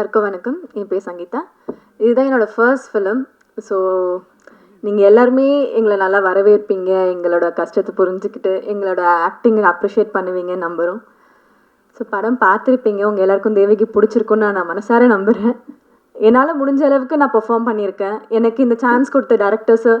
எல்லாருக்கும் வணக்கம். என் பேர் சங்கீதா. இதுதான் என்னோடய ஃபர்ஸ்ட் ஃபிலிம் ஸோ நீங்கள் எல்லாருமே எங்களை நல்லா வரவேற்பீங்க. எங்களோட கஷ்டத்தை புரிஞ்சுக்கிட்டு எங்களோட ஆக்டிங்கை அப்ரிஷியேட் பண்ணுவீங்க நம்புகிறோம் ஸோ படம் பார்த்துருப்பீங்க. உங்கள் எல்லாருக்கும் தேவிக்கு பிடிச்சிருக்குன்னு நான் மனசார நம்புகிறேன் என்னால் முடிஞ்ச அளவுக்கு நான் பெர்ஃபார்ம் பண்ணியிருக்கேன். எனக்கு இந்த சான்ஸ் கொடுத்த டேரக்டர்ஸு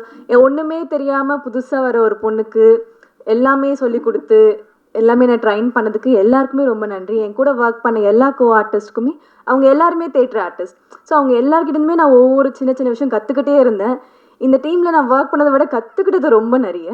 ஒன்றுமே தெரியாமல் புதுசாக வர ஒரு பொண்ணுக்கு எல்லாமே சொல்லி கொடுத்து எல்லாமே நான் ட்ரைன் பண்ணதுக்கு எல்லாருக்குமே ரொம்ப நன்றி. என் கூட ஒர்க் பண்ண எல்லா கோ ஆர்டிஸ்ட்டுக்குமே அவங்க எல்லாருமே தேட்டர் ஆர்டிஸ்ட் ஸோ அவங்க எல்லாருக்கிட்டேருந்துமே நான் ஒவ்வொரு சின்ன சின்ன விஷயம் கற்றுக்கிட்டே இருந்தேன். இந்த டீமில் நான் ஒர்க் பண்ணதை விட கற்றுக்கிட்டது ரொம்ப நிறைய.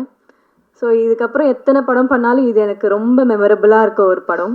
ஸோ இதுக்கப்புறம் எத்தனை படம் பண்ணாலும் இது எனக்கு ரொம்ப மெமரபுளாக இருக்க ஒரு படம்.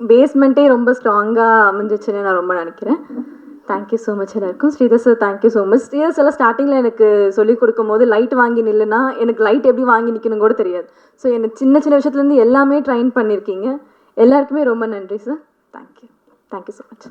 பேஸ்மெண்ட்டே ரொம்ப ஸ்ட்ராங்காக அமைஞ்சிச்சுன்னு நான் ரொம்ப நினைக்கிறேன். தேங்க்யூ ஸோ மச் எல்லாருக்கும். Sridhar sir thank you so much Sridhar எல்லாம் ஸ்டார்டிங்கில் எனக்கு சொல்லிக் கொடுக்கும் போது லைட் வாங்கி நில்லுனா எனக்கு லைட் எப்படி வாங்கி நிற்கணும் கூட தெரியாது. ஸோ எனக்கு சின்ன சின்ன விஷயத்துலேருந்து எல்லாமே ட்ரைன் பண்ணியிருக்கீங்க எல்லாருக்குமே ரொம்ப நன்றி sir thank you thank you so much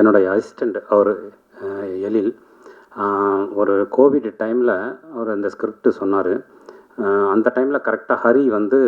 என்னுடைய அசிஸ்டண்ட் அவர் எழில் ஒரு கோவிட் டைமில் அவர் அந்த ஸ்கிரிப்ட் சொன்னார். அந்த டைமில் கரெக்டாக ஹரி வந்து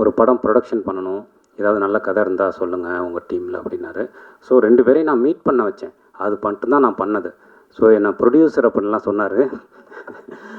ஒரு படம் ப்ரொடக்ஷன் பண்ணணும். ஏதாவது நல்ல கதை இருந்தால் சொல்லுங்கள் உங்கள் டீமில் அப்படின்னாரு. ஸோ ரெண்டு பேரையும் நான் மீட் பண்ண வச்சேன். அது பண்ணிட்டு தான் நான் பண்ணது. ஸோ என்னை ப்ரொடியூசர் அப்படின்லாம் சொன்னார்.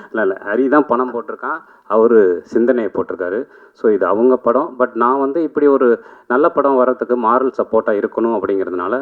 இல்லை இல்லை ஹரி தான் பணம் போட்டிருக்கான். அவர் சிந்தனையை போட்டிருக்காரு. ஸோ இது அவங்க படம். பட் நான் வந்து இப்படி ஒரு நல்ல படம் வர்றதுக்கு மாரல் சப்போர்ட்டாக இருக்கணும் அப்படிங்கிறதுனால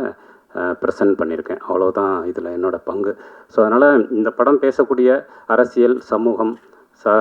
ப்ரெசன்ட் பண்ணியிருக்கேன். அவ்வளோதான் இதில் என்னோடய பங்கு. ஸோ அதனால் இந்த படம் பேசக்கூடிய அரசியல் சமூகம் ச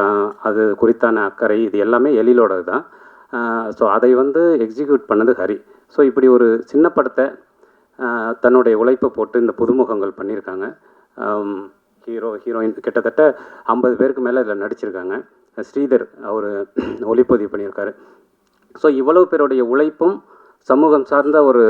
அது குறித்தான அக்கறை இது எல்லாமே எழிலோடது தான் ஸோ அதை வந்து எக்ஸிக்யூட் பண்ணது ஹரி. ஸோ இப்படி ஒரு சின்ன படத்தை தன்னுடைய உழைப்பை போட்டு இந்த புதுமுகங்கள் பண்ணியிருக்காங்க. ஹீரோ ஹீரோயின் கிட்டத்தட்ட ஐம்பது பேருக்கு மேலே இதில் நடிச்சிருக்காங்க. ஸ்ரீதர் அவர் ஒளிப்பதிவு பண்ணியிருக்காரு. ஸோ இவ்வளவு பேருடைய உழைப்பும் சமூகம் சார்ந்த ஒரு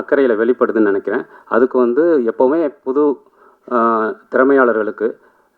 அக்கறையில் வெளிப்படுதுன்னு நினைக்கிறேன். அதுக்கு வந்து எப்போவுமே புது திறமையாளர்களுக்கு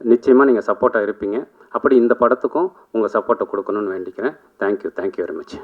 நிச்சயமாக நீங்கள் சப்போர்ட்டாக இருப்பீங்க. அப்படி இந்த படத்துக்கும் உங்கள் சப்போர்ட்டை கொடுக்கணும்னு வேண்டிக்கிறேன். தேங்க்யூ தேங்க்யூ வெரி மச்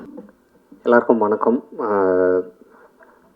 எல்லாருக்கும் வணக்கம்.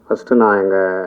ஃபஸ்ட்டு நான் எங்கள்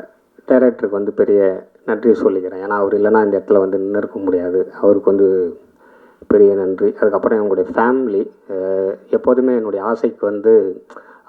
டேரக்டருக்கு வந்து பெரிய நன்றி சொல்லிக்கிறேன். ஏன்னா அவர் இல்லைன்னா இந்த இடத்துல வந்து நின்று இருக்க முடியாது. அவருக்கு வந்து பெரிய நன்றி. அதுக்கப்புறம் எங்களுடைய ஃபேமிலி எப்போதுமே என்னுடைய ஆசைக்கு வந்து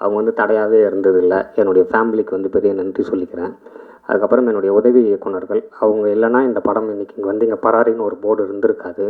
அவங்க வந்து தடையாகவே இருந்ததில்லை. என்னுடைய ஃபேமிலிக்கு வந்து பெரிய நன்றி சொல்லிக்கிறேன். அதுக்கப்புறம் என்னுடைய உதவி இயக்குனர்கள். அவங்க இல்லைன்னா இந்த படம் இன்றைக்கி இங்கே வந்து இங்கே பராரின்னு ஒரு போர்டு இருந்திருக்காது.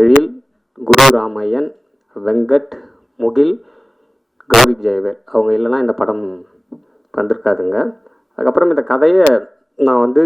எழில் குரு ராமையன் வெங்கட் முகில் கௌரி ஜெயவேல். அவங்க இல்லைன்னா இந்த படம் வந்திருக்காதுங்க. அதுக்கப்புறம் இந்த கதையை நான் வந்து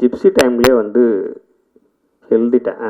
ஜிப்சி டைம்லேயே வந்து எழுதிட்டேன்.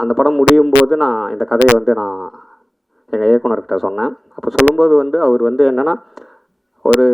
அந்த படம் முடியும் போது நான் இந்த கதையை வந்து நான் எங்கள் இயக்குனர்கிட்ட சொன்னேன். அப்போ சொல்லும்போது வந்து அவர் வந்து என்னென்னா ஒரு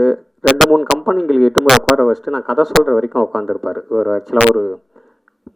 ரெண்டு மூணு கம்பெனிங்களுக்கு எட்டு போய் உட்கார வச்சுட்டு நான் கதை சொல்கிற வரைக்கும் உட்காந்துருப்பார் ஒரு ஆக்சுவலாக ஒரு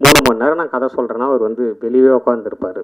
மூணு மணி நேரம் நான் கதை சொல்கிறேன்னா அவர் வந்து வெளியே உட்காந்துருப்பார்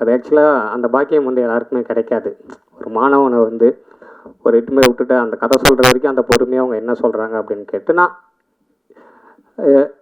அது ஆக்சுவலாக அந்த பாக்கியம் வந்து எல்லாருக்குமே கிடைக்காது. ஒரு மாணவனை வந்து ஒரு எட்டு விட்டுட்டு அந்த கதை சொல்கிற வரைக்கும் அந்த பொறுமையாக அவங்க என்ன சொல்கிறாங்க அப்படின்னு கேட்டு நான்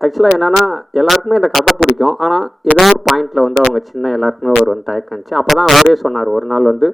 ஆக்சுவலாக என்னென்னா எல்லாருக்குமே இந்த கதை பிடிக்கும். ஆனால் ஏதோ ஒரு பாயிண்டில் வந்து அவங்க சின்ன எல்லாருக்குமே ஒரு வந்து தயக்கம் இருந்துச்சு. அப்போ தான் அவரே சொன்னார் ஒரு நாள் வந்து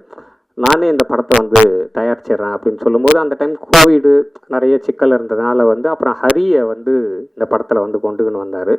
நானே இந்த படத்தை வந்து தயாரிச்சிடுறேன் அப்படின்னு சொல்லும்போது அந்த டைம் கோவிடு நிறைய சிக்கல் இருந்ததுனால வந்து அப்புறம் ஹரியை வந்து இந்த படத்தில் வந்து கொண்டுக்கின்னு வந்தார்.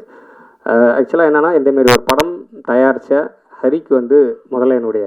ஆக்சுவலாக என்னென்னா இந்தமாரி ஒரு படம் தயாரித்த ஹரிக்கு வந்து முதல்ல என்னுடைய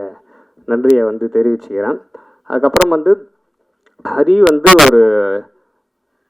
நன்றியை வந்து தெரிவிச்சுக்கிறேன். அதுக்கப்புறம் வந்து ஹரி வந்து ஒரு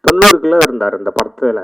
தொண்ணூறு கிலோ இருந்தார் இந்த படத்தில்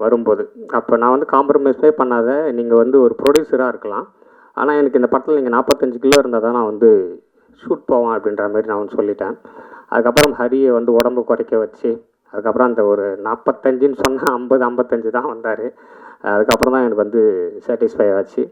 வரும்போது. அப்போ நான் வந்து காம்ப்ரமைஸே பண்ணாத நீங்கள் வந்து ஒரு ப்ரொடியூசராக இருக்கலாம். ஆனால் எனக்கு இந்த படத்தில் நீங்கள் நாற்பத்தஞ்சு கிலோ இருந்தால் தான் நான் வந்து ஷூட் போவேன் அப்படின்ற மாதிரி நான் வந்து சொல்லிட்டேன். அதுக்கப்புறம் ஹரியை வந்து உடம்பு குறைக்க வச்சு அதுக்கப்புறம் அந்த ஒரு நாற்பத்தஞ்சுன்னு சொன்னால் ஐம்பது ஐம்பத்தஞ்சு தான் வந்தார். அதுக்கப்புறம் தான் எனக்கு வந்து சாட்டிஸ்ஃபை ஆச்சு.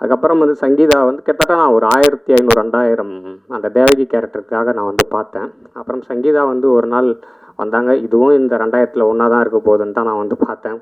அதுக்கப்புறம் வந்து சங்கீதா வந்து கிட்டத்தட்ட நான் ஒரு ஆயிரத்தி ஐநூறு ரெண்டாயிரம் அந்த தேவகி கேரக்டருக்காக நான் வந்து பார்த்தேன். அப்புறம் சங்கீதா வந்து ஒரு நாள் வந்தாங்க. இதுவும் இந்த ரெண்டாயிரத்தில் ஒன்றா தான் இருக்க போகுதுன்னு தான் நான் வந்து பார்த்தேன்.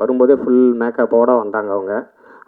வரும்போதே ஃபுல் மேக்கப்போடு வந்தாங்க அவங்க.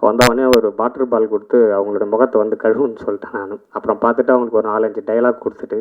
வந்தவொடனே ஒரு வாட்டர் பால் கொடுத்து அவங்களோட முகத்தை வந்து கழுவுன்னு சொல்லிட்டேன் நான். அப்புறம் பார்த்துட்டு அவங்களுக்கு ஒரு நாலஞ்சு டைலாக் கொடுத்துட்டு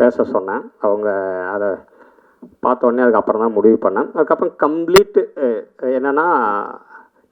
பேச சொன்னேன். அவங்க அதை பார்த்தோடனே அதுக்கப்புறம் தான் முடிவு பண்ணேன். அதுக்கப்புறம் கம்ப்ளீட்டு என்னென்னா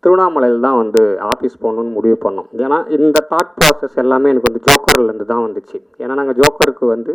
திருவண்ணாமலையில் தான் வந்து ஆஃபீஸ் போகணுன்னு முடிவு பண்ணோம். ஏன்னா இந்த தாட் ப்ராசஸ் எல்லாமே எனக்கு வந்து ஜோக்கர்லேருந்து தான் வந்துச்சு. ஏன்னா நாங்கள் ஜோக்கருக்கு வந்து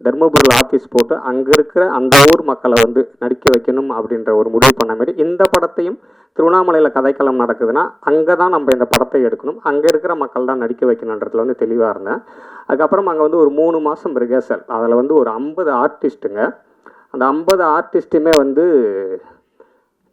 தர்மபுரியில் ஆஃபீஸ் போட்டு அங்கே இருக்கிற அந்த ஊர் மக்களை வந்து நடிக்க வைக்கணும் அப்படின்ற ஒரு முடிவு பண்ண மாதிரி இந்த படத்தையும் திருவண்ணாமலையில் கதைக்களம் நடக்குதுன்னா அங்கே தான் நம்ம இந்த படத்தை எடுக்கணும். அங்கே இருக்கிற மக்கள் தான் நடிக்க வைக்கணுன்றதுல வந்து தெளிவாக இருந்தேன். அதுக்கப்புறம் அங்கே வந்து ஒரு மூணு மாதம் ரிகர்சல் அதில் வந்து ஒரு ஐம்பது ஆர்டிஸ்ட்டுங்க அந்த ஐம்பது ஆர்டிஸ்ட்டுமே வந்து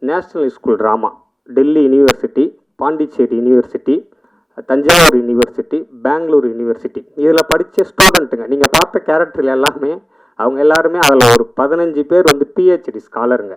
national school drama Delhi university Pondicherry university Thanjavur university Bangalore university. இதில் படித்த ஸ்டூடெண்ட்டுங்க நீங்கள் பார்த்த கேரக்டர் எல்லாமே அவங்க எல்லாருமே அதில் ஒரு பதினஞ்சு பேர் வந்து பிஹெச்டி ஸ்காலருங்க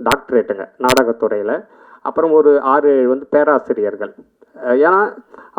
டாக்டரேட்டுங்க நாடகத்துறையில். அப்புறம் ஒரு ஆறு ஏழு வந்து பேராசிரியர்கள். ஏன்னா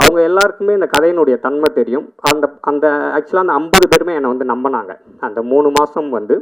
அவங்க எல்லாருக்குமே இந்த கதையினுடைய தன்மை தெரியும். அந்த அந்த ஆக்சுவலாக அந்த ஐம்பது பேருமே என்னை வந்து நம்பினாங்க. அந்த மூணு மாதம் வந்து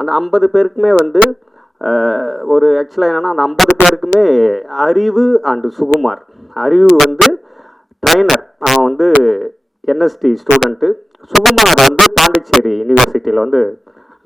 அந்த ஐம்பது பேருக்குமே வந்து ஒரு ஆக்சுவலாக என்னென்னா அந்த ஐம்பது பேருக்குமே அறிவு அண்டு சுகுமார். அறிவு வந்து ட்ரைனர் அவன் வந்து என்எஸ்டி ஸ்டூடெண்ட்டு சுகுமார் வந்து பாண்டிச்சேரி யூனிவர்சிட்டியில் வந்து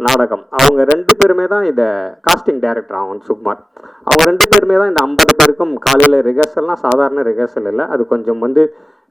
நாடகம். அவங்க ரெண்டு பேருமே தான் இதை காஸ்டிங் டைரக்டர் அவன் சுகுமார். அவங்க ரெண்டு பேருமே தான் இந்த ஐம்பது பேருக்கும் காலையில் ரிஹர்சல்னால் சாதாரண ரிஹர்சல் இல்லை. அது கொஞ்சம் வந்து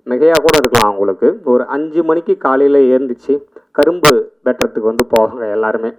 மிகையாக கூட இருக்கலாம் அவங்களுக்கு. ஒரு அஞ்சு மணிக்கு காலையில் ஏந்திச்சு கரும்பு வெட்டுறதுக்கு வந்து போவாங்க எல்லாருமே.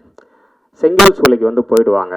செங்கல் சூளைக்கு வந்து போயிடுவாங்க.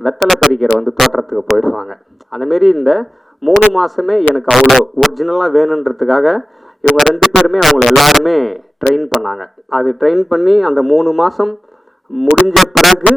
வெத்தலை பறிக்கிற வந்து தோட்டத்துக்கு போயிடுவாங்க. அந்தமாரி இந்த மூணு மாதமே எனக்கு அவ்வளோ ஒரிஜினலாக வேணுன்றதுக்காக இவங்க ரெண்டு பேருமே அவங்கள எல்லாருமே ட்ரெயின் பண்ணாங்க. அது ட்ரெயின் பண்ணி அந்த மூணு மாதம் முடிஞ்ச பிறகு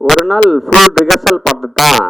ஒரு நாள் ஃபுல் ரிஹர்சல் பார்த்து தான்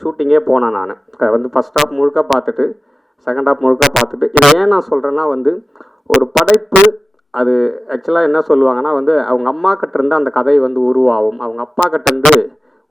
ஷூட்டிங்கே போனேன் நான். வந்து ஃபஸ்ட் ஹாஃப் முழுக்க பார்த்துட்டு செகண்ட் ஹாஃப் முழுக்க பார்த்துட்டு இதை ஏன் நான் சொல்கிறேன்னா வந்து ஒரு படைப்பு அது ஆக்சுவலாக என்ன சொல்லுவாங்கன்னா வந்து அவங்க அம்மா கிட்டேருந்து அந்த கதை வந்து உருவாகும். அவங்க அப்பா கிட்டேருந்து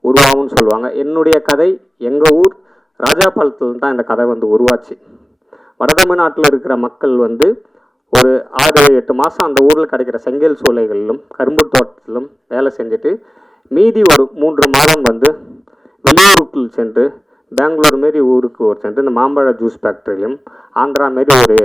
உருவாகும்னு சொல்லுவாங்க. என்னுடைய கதை எங்கள் ஊர் ராஜாபாளத்தில் தான் இந்த கதை வந்து உருவாச்சு. வடதமிழ்நாட்டில் இருக்கிற மக்கள் வந்து ஒரு ஆறு எட்டு மாதம் அந்த ஊரில் கிடைக்கிற செங்கல் சூளைகளிலும் கரும்பு தோட்டத்திலும் வேலை செஞ்சுட்டு மீதி ஒரு மூன்று மாதம் வந்து வெளியூருக்குள் சென்று பெங்களூர் மாரி ஊருக்கு ஒரு சென்று இந்த மாம்பழ ஜூஸ் ஃபேக்ட்ரியிலும் ஆந்திரா மாரி ஒரு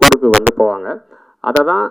ஊருக்கு வந்து போவாங்க. அதை தான்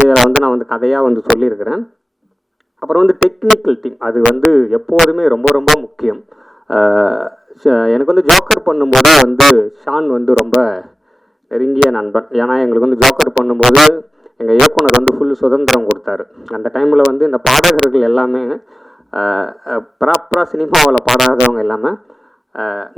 இதில் வந்து நான் வந்து கதையாக வந்து சொல்லியிருக்கிறேன். அப்புறம் வந்து டெக்னிக்கல் டீம் அது வந்து எப்போதுமே ரொம்ப ரொம்ப முக்கியம். எனக்கு வந்து ஜோக்கர் பண்ணும்போது வந்து ஷான் வந்து ரொம்ப நெருங்கிய நண்பன். ஏன்னா எங்களுக்கு வந்து ஜோக்கர் பண்ணும்போது எங்கள் இயக்குனர் வந்து ஃபுல் சுதந்திரம் கொடுத்தாரு. அந்த டைமில் வந்து இந்த பாடகர்கள் எல்லாமே ப்ராப்பராக சினிமாவில் பாடாதவங்க இல்லாமல்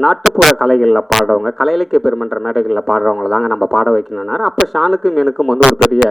நாட்டுப்புற கலைகளில் பாடுறவங்க கலை இலக்கிய பெருமன்ற மேடைகளில் பாடுறவங்கள தாங்க நம்ம பாட வைக்கணும்னாரு. அப்போ ஷானுக்கும் எனக்கும் வந்து ஒரு பெரிய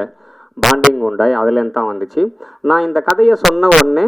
பாண்டிங் உண்டாய் அதுலேருந்து தான் வந்துச்சு. நான் இந்த கதையை சொன்ன உடனே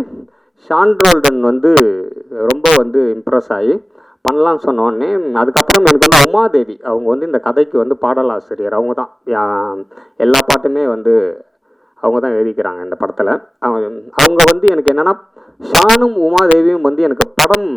ஷான்ட்ரோல்டன் வந்து ரொம்ப வந்து இம்ப்ரெஸ் ஆகி பண்ணலாம்னு சொன்னோடனே அதுக்கப்புறம் எனக்கு வந்து உமாதேவி அவங்க வந்து இந்த கதைக்கு வந்து பாடலாசிரியர். அவங்க தான் எல்லா பாட்டுமே வந்து அவங்க தான் எழுதிக்கிறாங்க இந்த படத்தில். அவங்க வந்து எனக்கு என்னென்னா ஷானும் உமாதேவியும் வந்து எனக்கு படம்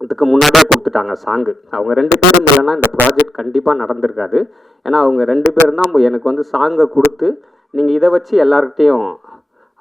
இதுக்கு முன்னாடியே கொடுத்துட்டாங்க சாங்கு அவங்க ரெண்டு பேரும் இல்லைன்னா இந்த ப்ராஜெக்ட் கண்டிப்பாக நடந்திருக்காது. ஏன்னா அவங்க ரெண்டு பேரும் தான் எனக்கு வந்து சாங்கை கொடுத்து நீங்கள் இதை வச்சு எல்லார்கிட்டையும்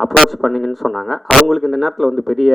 அப்ரோச் பண்ணீங்கன்னு சொன்னாங்க. அவங்களுக்கு இந்த நேரத்தில் வந்து பெரிய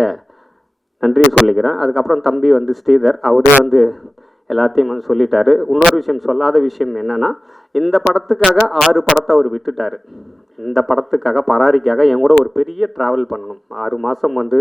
நன்றியை சொல்லிக்கிறேன். அதுக்கப்புறம் தம்பி வந்து ஸ்ரீதர் அவரே வந்து எல்லாத்தையும் வந்து சொல்லிட்டாரு. இன்னொரு விஷயம் சொல்லாத விஷயம் என்னென்னா இந்த படத்துக்காக ஆறு படத்தை அவர் விட்டுட்டார். இந்த படத்துக்காக பராரிக்காக என் கூட ஒரு பெரிய ட்ராவல் பண்ணணும். ஆறு மாதம் வந்து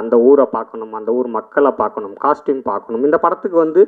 அந்த ஊரை பார்க்கணும் அந்த ஊர் மக்களை பார்க்கணும் காஸ்டியூம் பார்க்கணும். இந்த படத்துக்கு வந்து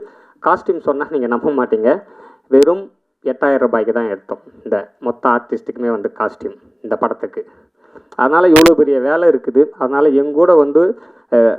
காஸ்டியூம் சொன்னால் நீங்கள் நம்ப மாட்டீங்க. வெறும் எட்டாயிரம் ரூபாய்க்கு தான் எடுத்தோம். இந்த மொத்த ஆர்டிஸ்ட்டுக்குமே வந்து காஸ்டியூம் இந்த படத்துக்கு. அதனால் இவ்வளோ பெரிய வேலை இருக்குது. அதனால் எங்கூட வந்து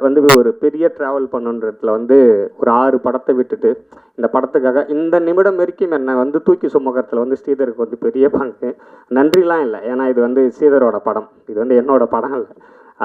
வந்து ஒரு பெரிய ட்ராவல் பண்ணுன்றதுல வந்து ஒரு ஆறு படத்தை விட்டுட்டு இந்த படத்துக்காக இந்த நிமிடம் வரைக்கும் என்னை வந்து தூக்கி சுமக்கிறதுல வந்து ஸ்ரீதருக்கு வந்து பெரிய பங்கு. நன்றிலாம் இல்லை. ஏன்னா இது வந்து ஸ்ரீதரோட படம். இது வந்து என்னோட படம் இல்லை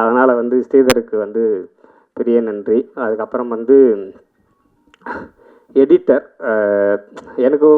அதனால் வந்து ஸ்ரீதருக்கு வந்து பெரிய நன்றி. அதுக்கப்புறம் வந்து எடிட்டர் எனக்கு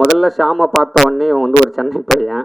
முதல்ல ஷாமை பார்த்த உடனே இவன் வந்து ஒரு சென்னை பையன்.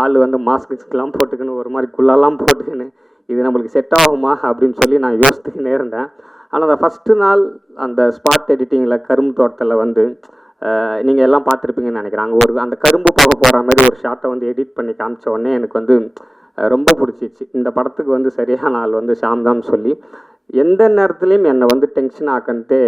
ஆள் வந்து மாஸ்க்குலாம் போட்டுக்கின்னு ஒரு மாதிரி குள்ளெல்லாம் போட்டுக்கின்னு இது நம்மளுக்கு செட் ஆகுமா அப்படின்னு சொல்லி நான் யோசித்துக்கினே இருந்தேன். ஆனால் அந்த ஃபஸ்ட்டு நாள் அந்த ஸ்பாட் எடிட்டிங்கில் கரும்பு தோட்டத்தில் வந்து நீங்கள் எல்லாம் பார்த்துருப்பீங்கன்னு நினைக்கிறேன். அங்கே ஒரு அந்த கரும்பு போக போகிற மாதிரி ஒரு ஷாட்டை வந்து எடிட் பண்ணி காமிச்ச உடனே எனக்கு வந்து ரொம்ப பிடிச்சிச்சு. இந்த படத்துக்கு வந்து சரியான ஆள் வந்து ஷாம் தான் சொல்லி எந்த நேரத்துலையும் என்னை வந்து டென்ஷன் ஆக்கன்ட்டு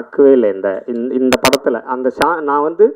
அக்கவே இல்லை இந்த இந்த இந்த படத்தில். அந்த ஷா நான் வந்து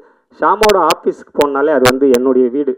ஷாமோட ஆஃபீஸ்க்கு போனாலே அது வந்து என்னுடைய வீடு.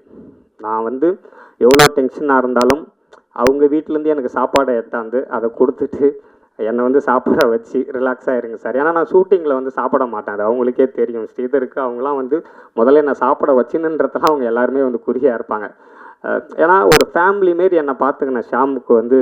நான் வந்து எவ்வளோ டென்ஷனாக இருந்தாலும் அவங்க வீட்டிலேருந்து எனக்கு சாப்பாடை எடுத்தாந்து அதை கொடுத்துட்டு என்னை வந்து சாப்பிட வச்சு ரிலாக்ஸாக இருங்க சார். ஏன்னா நான் ஷூட்டிங்கில் வந்து சாப்பிட மாட்டேன். அது அவங்களுக்கே தெரியும். ஸ்ரீதருக்கு அவங்களாம் வந்து முதல்ல என்னை சாப்பிட வச்சுன்னுன்றதுலாம் அவங்க எல்லாருமே வந்து குறியாக இருப்பாங்க. ஏன்னா ஒரு ஃபேமிலி மாரி என்னை பார்த்துக்கின ஷாமுக்கு வந்து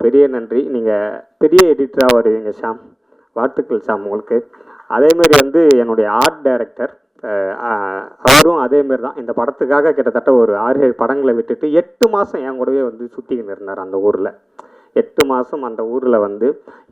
பெரிய நன்றி. நீங்கள் பெரிய எடிட்டராக வருவீங்க ஷாம். வாழ்த்துக்கள் சாம் உங்களுக்கு. அதேமாரி வந்து என்னுடைய ஆர்ட் டைரக்டர் அவரும் அதேமாரி தான். இந்த படத்துக்காக கிட்டத்தட்ட ஒரு ஆறு ஏழு படங்களை விட்டுட்டு எட்டு மாதம் என் கூடவே வந்து சுற்றிக்கின்னு இருந்தார் அந்த ஊரில். எட்டு மாதம் அந்த ஊரில் வந்து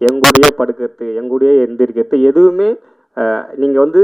எங்கூடையே படுக்கிறது எங்கூடையே எந்திரிக்கிறது எதுவுமே நீங்கள் வந்து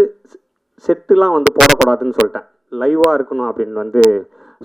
செட்டுலாம் வந்து போடக்கூடாதுன்னு சொல்லிட்டேன். லைவாக இருக்கணும் அப்படின்னு வந்து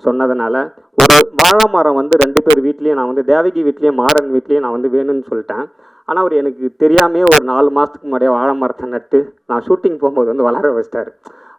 சொன்னதுனால ஒரு வாழை மரம் வந்து ரெண்டு பேர் வீட்லேயும் நான் வந்து தேவகி வீட்லேயும் மாறன் வீட்லேயும் நான் வந்து வேணும்னு சொல்லிட்டேன். ஆனால் அவர் எனக்கு தெரியாமையே ஒரு நாலு மாதத்துக்கு முன்னாடியே வாழை மரத்தை நட்டு நான் ஷூட்டிங் போகும்போது வந்து வளர வச்சிட்டார்.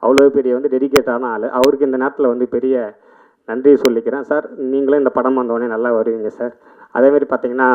அவ்வளோ பெரிய வந்து டெடிகேட்டான ஆள். அவருக்கு இந்த நேரத்தில் வந்து பெரிய நன்றி சொல்லிக்கிறேன் சார் நீங்களும் இந்த படம் வந்தோடனே நல்லா வருவீங்க சார் அதேமாரி பார்த்தீங்கன்னா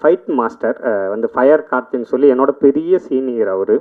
ஃபைட் மாஸ்டர் வந்து ஃபயர் கார்த்தின்னு சொல்லி என்னோட பெரிய சீனியர் அவர்.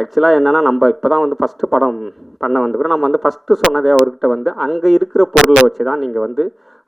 ஆக்சுவலாக என்னென்னா நம்ம இப்போ தான் வந்து ஃபஸ்ட்டு படம் பண்ண வந்துக்கிறோம் நம்ம வந்து ஃபஸ்ட்டு சொன்னதே அவர்கிட்ட வந்து அங்கே இருக்கிற பொருளை வச்சு தான் நீங்கள் வந்து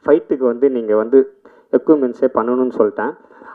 ஃபைட்டுக்கு வந்து நீங்கள் வந்து எக்யூப்மெண்ட்ஸே பண்ணணும்னு சொல்லிட்டேன்.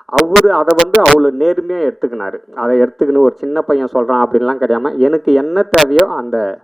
அவர் அதை வந்து அவ்வளோ நேர்மையாக எடுத்துக்கினார். அதை எடுத்துக்கின்னு ஒரு சின்ன பையன் சொல்கிறான் அப்படின்லாம் கிடையாமல் எனக்கு என்ன தேவையோ அந்த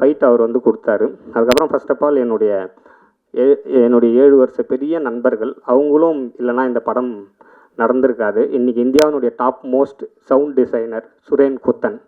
ஃபைட் அவர் வந்து கொடுத்தாரு. அதுக்கப்புறம் ஃபர்ஸ்ட் ஆஃப் ஆல் என்னுடைய ஏ- என்னுடைய ஏழு வருஷ பெரிய நண்பர்கள் அவங்களும் இல்லைன்னா இந்த படம் நடந்திருக்காது. இன்றைக்கி இந்தியாவினுடைய top most sound designer Suren Kuthan.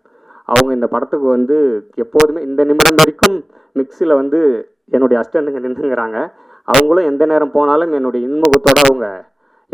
அவங்க இந்த படத்துக்கு வந்து எப்போதுமே இந்த நிமிடம் வரைக்கும் மிக்ஸியில் வந்து என்னுடைய அஸ்டண்டுங்க நின்றுங்கிறாங்க அவங்களும் எந்த நேரம் போனாலும் என்னுடைய இன்முகத்தோடு அவங்க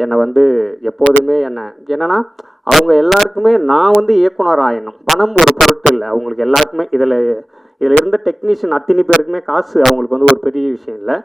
என்னை வந்து எப்போதுமே என்னை என்னென்னா அவங்க எல்லாருக்குமே நான் வந்து இயக்குனர் ஆயிடணும். பணம் ஒரு பொருட்டு இல்லை. அவங்களுக்கு எல்லாருக்குமே இதில் இதில் இருந்த டெக்னீஷியன் அத்தனை பேருக்குமே காசு அவங்களுக்கு வந்து ஒரு பெரிய விஷயம் இல்லை.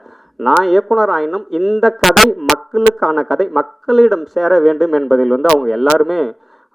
நான் இயக்குனர் ஆயினும் இந்த கதை மக்களுக்கான கதை மக்களிடம் சேர வேண்டும் என்பதில் வந்து அவங்க எல்லாருமே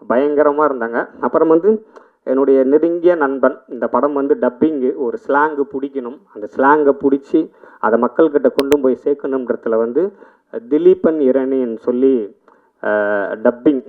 பயங்கரமாக இருந்தாங்க. அப்புறம் வந்து என்னுடைய நெருங்கிய நண்பன் இந்த படம் வந்து டப்பிங்கு ஒரு ஸ்லாங்கு பிடிக்கணும். அந்த ஸ்லாங்கை பிடிச்சி அதை மக்கள்கிட்ட கொண்டு போய் சேர்க்கணுன்றதுல வந்து திலீபன் இரணின்னு சொல்லி டப்பிங்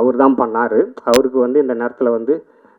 அவர் தான் பண்ணார். அவருக்கு வந்து இந்த நேரத்தில் வந்து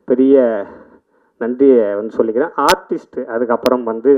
பெரிய நன்றியை வந்து சொல்லிக்கிறேன். ஆர்டிஸ்ட்டு அதுக்கப்புறம் வந்து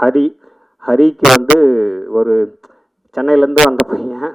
ஹரி ஹரிக்கு வந்து ஒரு சென்னையிலேருந்து வந்த பையன்.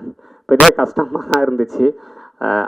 பெரிய கஷ்டமாக தான் இருந்துச்சு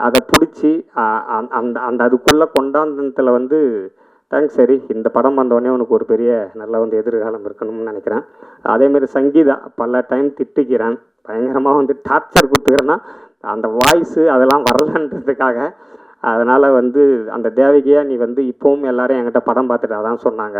அதை பிடிச்சி அந்த அந்த அதுக்குள்ளே கொண்டாந்தத்தில் வந்து தேங்க்ஸ் சரி இந்த படம் வந்தோடனே உனக்கு ஒரு பெரிய நல்ல வந்து எதிர்காலம் இருக்கணும்னு நினைக்கிறேன். அதேமாரி சங்கீதா பல டைம் திட்டிக்கிறேன் பயங்கரமாக வந்து டார்ச்சர் கொடுத்துக்கிறேன்னா அந்த வாய்ஸு அதெல்லாம் வரலன்றதுக்காக அதனால் வந்து அந்த தேவகியா நீ வந்து இப்போவும் எல்லோரும் என்கிட்ட படம் பார்த்துட்டு அதான் சொன்னாங்க.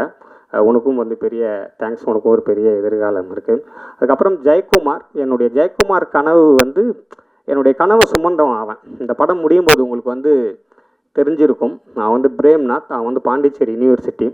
உனக்கும் வந்து பெரிய தேங்க்ஸ் உனக்கும் ஒரு பெரிய எதிர்காலம் இருக்குது அதுக்கப்புறம் ஜெயக்குமார் என்னுடைய ஜெயக்குமார் கனவு வந்து என்னுடைய கனவை சுமந்தவன் அவன். இந்த படம் முடியும் போது உங்களுக்கு வந்து தெரிஞ்சிருக்கும். நான் வந்து பிரேம்நாத் அவன் வந்து பாண்டிச்சேரி யூனிவர்சிட்டி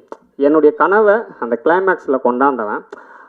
என்னுடைய கனவை அந்த கிளைமேக்ஸில் கொண்டாந்தவன்.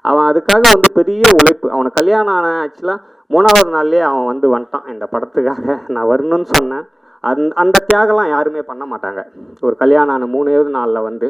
அவன் அதுக்காக வந்து பெரிய உழைப்பு. அவனை கல்யாணம் ஆன ஆக்சுவலாக மூணாவது நாள்லேயே அவன் வந்து வந்துட்டான் இந்த படத்துக்காக. நான் வரணும்னு சொன்னேன். அந் அந்த தியாகலாம் யாருமே பண்ண மாட்டாங்க. ஒரு கல்யாணம் ஆன மூணாவது நாளில் வந்து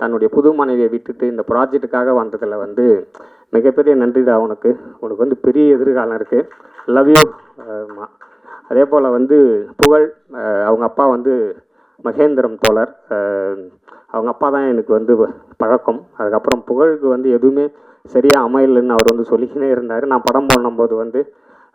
தன்னுடைய புது மனைவியை விட்டுட்டு இந்த ப்ராஜெக்ட்டுக்காக வந்ததில் வந்து மிகப்பெரிய நன்றிடா உனக்கு. உனக்கு வந்து பெரிய எதிர்காலம் இருக்குது லவ் யூ அதே போல் வந்து புகழ் அவங்க அப்பா வந்து மகேந்திரம் தோழர். அவங்க அப்பா தான் எனக்கு வந்து பழக்கம். அதுக்கப்புறம் புகழுக்கு வந்து எதுவுமே சரியாக அமையலன்னு அவர் வந்து சொல்லிக்கினே இருந்தார். நான் படம் பண்ணும்போது வந்து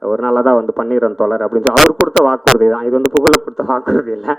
ஒரு நாளாக தான் வந்து பண்ணிடுறேன் தோழர் அப்படின்னு சொல்லி அவர் கொடுத்த வாக்குறுதி தான். இது வந்து புகழை கொடுத்த வாக்குறுதி இல்லை.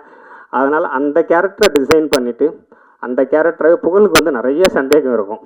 அதனால் அந்த கேரக்டரை டிசைன் பண்ணிவிட்டு அந்த கேரக்டரை புகழுக்கு வந்து நிறைய சந்தேகம் இருக்கும்.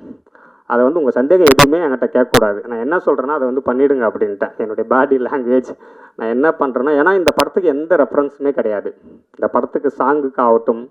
அதை வந்து உங்கள் சந்தேகம் எதுவுமே என்கிட்ட கேட்கக்கூடாது. நான் என்ன சொல்கிறேன்னா அதை வந்து பண்ணிடுங்க அப்படின்ட்டேன். என்னுடைய பாடி லாங்குவேஜ் நான் என்ன பண்ணுறேன்னா ஏன்னா இந்த படத்துக்கு எந்த ரெஃபரன்ஸுமே கிடையாது. இந்த படத்துக்கு சாங்குக்கு ஆகட்டும்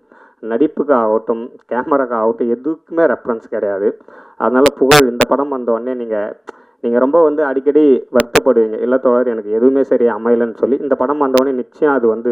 நடிப்புக்கு ஆகட்டும் கேமராக்கு ஆகட்டும் எதுக்குமே ரெஃபரன்ஸ் கிடையாது. அதனால் புகழ் இந்த படம் வந்தோடனே நீங்கள் நீங்கள் ரொம்ப வந்து அடிக்கடி வருத்தப்படுவீங்க. இல்லை தொடர் எனக்கு எதுவுமே சரி அமையலைன்னு சொல்லி. இந்த படம் வந்தோடனே நிச்சயம் அது வந்து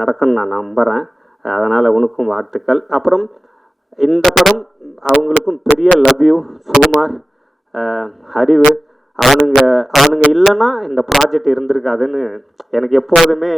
நடக்கும்னு நான் நம்புகிறேன் அதனால் உனக்கும் வாழ்த்துக்கள். அப்புறம் இந்த படம் அவங்களுக்கும் பெரிய லவ் யூ சுகுமார் அறிவு அவனுங்க அவனுங்க இல்லைன்னா இந்த ப்ராஜெக்ட் இருந்திருக்காதுன்னு எனக்கு எப்போதுமே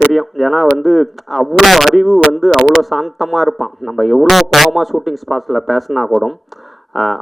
தெரியும். ஏன்னா வந்து அவ்வளோ அறிவு வந்து அவ்வளோ சாந்தமாக இருப்பான். நம்ம எவ்வளோ கோவமாக ஷூட்டிங் ஸ்பாட்ஸில் பேசினா கூட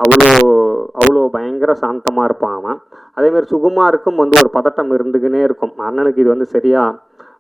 அவ்வளோ அவ்வளோ பயங்கர சாந்தமாக இருப்பான் அவன். அதேமாதிரி சுகுமாருக்கும் வந்து ஒரு பதட்டம் இருந்துக்கினே இருக்கும். அண்ணனுக்கு இது வந்து சரியாக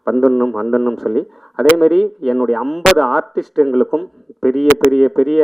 வந்துடணும் வந்துடணும் சொல்லி அதேமாரி என்னுடைய ஐம்பது ஆர்டிஸ்ட்டுங்களுக்கும் பெரிய பெரிய பெரிய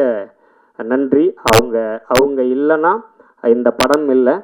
நன்றி. அவங்க அவங்க இல்லைன்னா இந்த படம் இல்லை.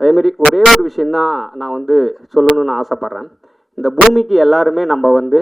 அதேமாரி ஒரே ஒரு விஷயந்தான் நான் வந்து சொல்லணும்னு ஆசைப்பட்றேன். இந்த பூமிக்கு எல்லாருமே நம்ம வந்து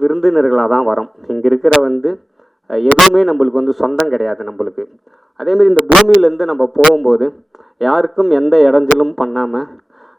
விருந்தினர்களாக தான் வரோம். இங்கே இருக்கிற வந்து எதுவுமே நம்மளுக்கு வந்து சொந்தம் கிடையாது நம்மளுக்கு. அதேமாரி இந்த பூமியிலேருந்து நம்ம போகும்போது யாருக்கும் எந்த இடைஞ்சலும் பண்ணாமல்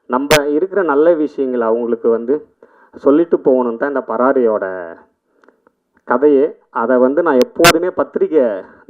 நம்ம இருக்கிற நல்ல விஷயங்களை அவங்களுக்கு வந்து சொல்லிட்டு போகணும் தான் இந்த பராரியோட கதையே. அதை வந்து நான் எப்போதுமே பத்திரிகை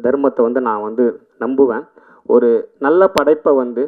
தர்மத்தை வந்து நான் வந்து நம்புவேன். ஒரு நல்ல படைப்பை வந்து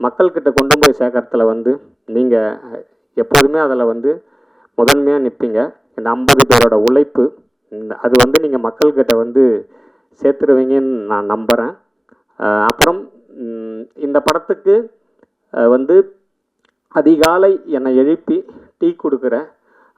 மக்கள்கிட்ட கொண்டு போய் சேர்க்கறதுல வந்து நீங்கள் எப்போதுமே அதில் வந்து முதன்மையாக நிற்பீங்க இந்த ஐம்பது பேரோட உழைப்பு இந்த அது வந்து நீங்கள் மக்கள்கிட்ட வந்து சேர்த்துருவீங்கன்னு நான் நம்புகிறேன் அப்புறம் இந்த படத்துக்கு வந்து அதிகாலை என்னை எழுப்பி டீ கொடுக்குற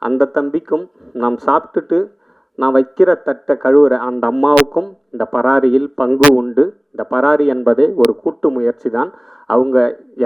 அந்த தம்பிக்கும் நாம் சாப்பிட்டுட்டு நான் வைக்கிற தட்டை கழுவுற அந்த அம்மாவுக்கும் இந்த பராரியில் பங்கு உண்டு. இந்த பராரி என்பதே ஒரு கூட்டு முயற்சி தான். அவங்க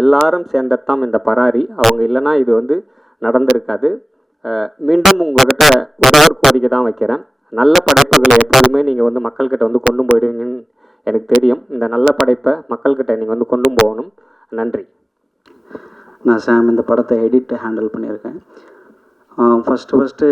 எல்லாரும் சேர்ந்தத்தான் இந்த பராரி. அவங்க இல்லைன்னா இது வந்து நடந்திருக்காது. மீண்டும் உங்கள்கிட்ட ஒரே ஒரு கோரிக்கை தான் வைக்கிறேன். நல்ல படைப்புகளை எப்போதுமே நீங்கள் வந்து மக்கள்கிட்ட வந்து கொண்டு போயிடுவீங்கன்னு எனக்கு தெரியும். இந்த நல்ல படைப்பை மக்கள்கிட்ட நீங்கள் வந்து கொண்டு போகணும். நன்றி. நான் சாம் இந்த படத்தை எடிட் ஹேண்டில் பண்ணியிருக்கேன். ஃபஸ்ட்டு ஃபஸ்ட்டு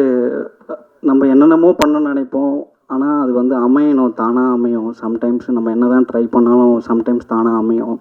நம்ம என்னென்னமோ பண்ணணும்னு நினைப்போம். ஆனால் அது வந்து அமையணும் தானாக அமையும். சம்டைம்ஸ் நம்ம என்ன தான் ட்ரை பண்ணாலும் சம்டைம்ஸ் தானாக அமையும்.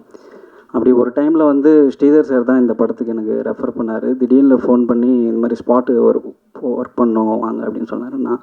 அப்படி ஒரு டைமில் வந்து ஸ்ரீதர் சார் தான் இந்த படத்துக்கு எனக்கு ரெஃபர் பண்ணார். திடீர்னு ஃபோன் பண்ணி இந்த மாதிரி ஸ்பாட்டு ஒரு ஒர்க் பண்ணோம் வாங்க அப்படின்னு சொன்னார். நான்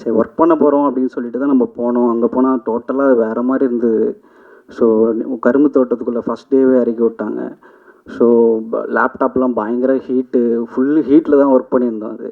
சரி ஒர்க் பண்ண போகிறோம் அப்படின்னு சொல்லிட்டு தான் நம்ம போனோம். அங்கே போனால் டோட்டலாக வேறு மாதிரி இருந்தது. ஸோ கரும்பு தோட்டத்துக்குள்ளே ஃபஸ்ட் டேவே இறக்கி விட்டாங்க. ஸோ லேப்டாப்லாம் பயங்கர ஹீட்டு ஃபுல் ஹீட்டில் தான் ஒர்க் பண்ணியிருந்தோம் அது.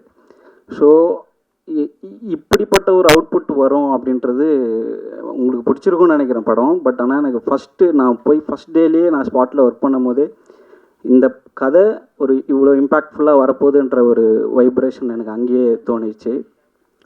ஸோ இப்படிப்பட்ட ஒரு அவுட்புட் வரும் அப்படின்றது உங்களுக்கு பிடிச்சிருக்கும்னு நினைக்கிறேன் படம். பட் ஆனால் எனக்கு ஃபஸ்ட்டு நான் போய் ஃபஸ்ட் டேலேயே நான் ஸ்பாட்டில் ஒர்க் பண்ணும் போதே இந்த கதை ஒரு இவ்வளோ இம்பேக்ட்ஃபுல்லாக வரப்போகுதுன்ற ஒரு வைப்ரேஷன் எனக்கு அங்கேயே தோணிச்சு.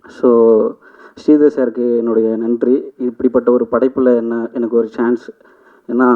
ஸோ ஸ்ரீதர் சாருக்கு என்னுடைய நன்றி. இப்படிப்பட்ட ஒரு படைப்பில் என்ன எனக்கு ஒரு சான்ஸ் ஏன்னா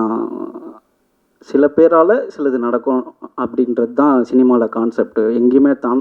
சில பேரால் சிலது நடக்கும் அப்படின்றது தான் சினிமாவில் கான்செப்ட் எங்கேயுமே தான்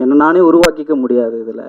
என்னை நானே உருவாக்கிக்க முடியாது இதில்.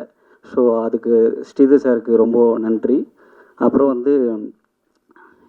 ஸோ அதுக்கு ஸ்ரீதர் சாருக்கு ரொம்ப நன்றி. அப்புறம் வந்து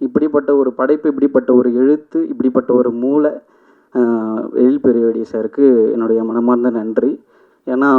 இப்படிப்பட்ட ஒரு படைப்பு இப்படிப்பட்ட ஒரு எழுத்து இப்படிப்பட்ட ஒரு மூளை எழில் பெரியவடி சாருக்கு என்னுடைய மனமார்ந்த நன்றி. ஏன்னா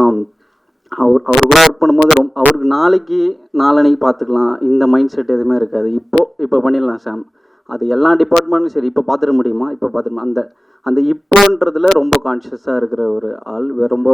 அவர் அவர் கூட ஒர்க் பண்ணும்போது ரொம்ப அவருக்கு நாளைக்கு நாளனைக்கு பார்த்துக்கலாம். இந்த மைண்ட் செட் எதுவுமே இருக்காது. இப்போது இப்போ பண்ணிடலாம் சாம் அது எல்லா டிபார்ட்மெண்ட்டும் சரி இப்போ பார்த்துட முடியுமா? இப்போ பார்த்துட அந்த அந்த இப்போன்றதுல ரொம்ப கான்ஷியஸாக இருக்கிற ஒரு ஆள் ரொம்ப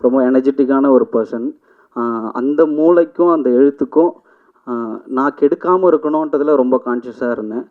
ரொம்ப எனர்ஜெட்டிக்கான ஒரு பர்சன் அந்த மூளைக்கும் அந்த எழுத்துக்கும் நான் கெடுக்காமல் இருக்கணுன்றதுல ரொம்ப கான்ஷியஸாக இருந்தேன்.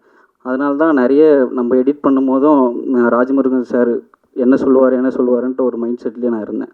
அதனால தான் நிறைய நம்ம எடிட் பண்ணும்போதும் நான் ராஜமுருகன் சார் என்ன சொல்லுவார் என்ன சொல்லுவாருன்ட்டு ஒரு மைண்ட் செட்லேயே நான் இருந்தேன்.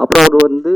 அப்புறம் அவர் வந்து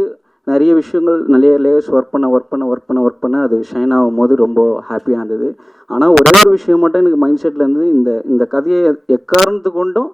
நிறைய விஷயங்கள் நிறைய லேயர்ஸ் ஒர்க் பண்ண ஒர்க் பண்ண ஒர்க் பண்ண ஒர்க் பண்ண அது ஷைன் ஆகும்போது ரொம்ப ஹாப்பியாக இருந்தது. ஆனால் ஒரே ஒரு விஷயம் மட்டும் எனக்கு மைண்ட் செட்டில் இருந்து இந்த இந்த கதையை எக்காரணத்து கொண்டும்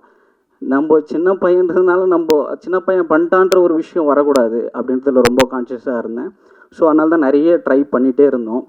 நம்ம சின்ன பையன்றதுனால நம்ம சின்ன பையன் பண்ணிட்டான்ற ஒரு விஷயம் வரக்கூடாது அப்படின்றதுல ரொம்ப கான்ஷியஸாக இருந்தேன். ஸோ அதனால தான் நிறைய ட்ரை பண்ணிகிட்டே இருந்தோம்.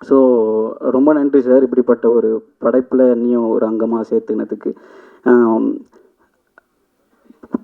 ஸோ ரொம்ப நன்றி சார் இப்படிப்பட்ட ஒரு படைப்பில் நீயும் ஒரு அங்கமாக சேர்த்துனதுக்கு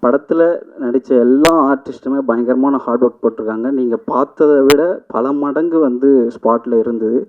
படத்தில் நடித்த எல்லா ஆர்டிஸ்ட்டுமே பயங்கரமான ஹார்ட் ஒர்க் போட்டிருக்காங்க. நீங்கள் பார்த்ததை விட பல மடங்கு வந்து ஸ்பாட்டில் இருந்தது.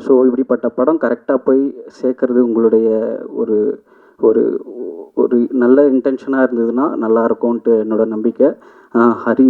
ஸோ இப்படிப்பட்ட படம் கரெக்டாக போய் சேர்க்கறது உங்களுடைய ஒரு ஒரு ஒரு நல்ல இன்டென்ஷனாக இருந்ததுன்னா நல்லா இருக்கும்ன்ட்டு என்னோட நம்பிக்கை. ஹரி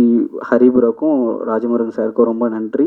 ஹரிபுரக்கும் ராஜமுருகன் சாருக்கும் ரொம்ப நன்றி.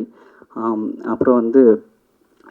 அப்புறம் வந்து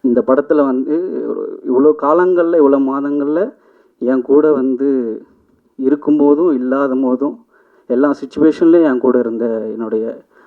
இந்த படத்தில் வந்து இவ்வளோ காலங்களில் இவ்வளோ மாதங்களில் என் கூட வந்து இருக்கும்போதும் இல்லாத போதும் எல்லா சுச்சுவேஷன்லேயும் என் கூட இருந்த என்னுடைய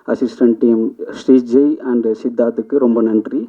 அசிஸ்டன்ட் டீம் ஸ்ரீஜெய் அண்டு சித்தார்த்துக்கு ரொம்ப நன்றி.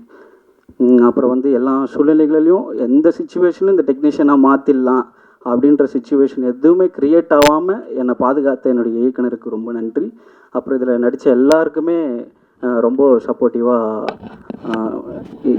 அப்புறம் வந்து எல்லா சூழ்நிலைகளிலையும் எந்த சுச்சுவேஷனும் இந்த டெக்னீஷியனாக மாற்றிடலாம் அப்படின்ற சுச்சுவேஷன் எதுவுமே க்ரியேட் ஆகாமல் என்னை பாதுகாத்த என்னுடைய இயக்குனருக்கு ரொம்ப நன்றி. அப்புறம் இதில் நடித்த எல்லாருக்குமே ரொம்ப சப்போர்ட்டிவாக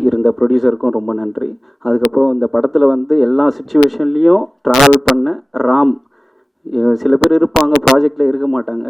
இருந்த ப்ரொடியூசருக்கும் ரொம்ப நன்றி. அதுக்கப்புறம் இந்த படத்தில் வந்து எல்லா சுச்சுவேஷன்லேயும் ட்ராவல் பண்ண ராம் சில பேர் இருப்பாங்க ப்ராஜெக்டில் இருக்க மாட்டாங்க.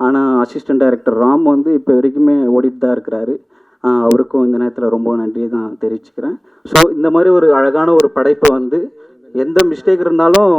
ஆனால் அசிஸ்டன்ட் டைரக்டர் ராம் வந்து இப்போ வரைக்குமே ஓடிட்டு தான் இருக்கிறாரு. அவருக்கும் இந்த நேரத்தில் ரொம்ப நன்றி தான் தெரிவிச்சுக்கிறேன். ஸோ இந்த மாதிரி ஒரு அழகான ஒரு படைப்பை வந்து எந்த மிஸ்டேக் இருந்தாலும்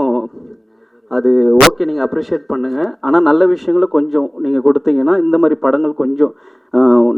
அது ஓகே நீங்கள் அப்ரிஷியேட் பண்ணுங்கள் ஆனால் நல்ல விஷயங்களை கொஞ்சம் நீங்கள் கொடுத்தீங்கன்னா இந்த மாதிரி படங்கள் கொஞ்சம்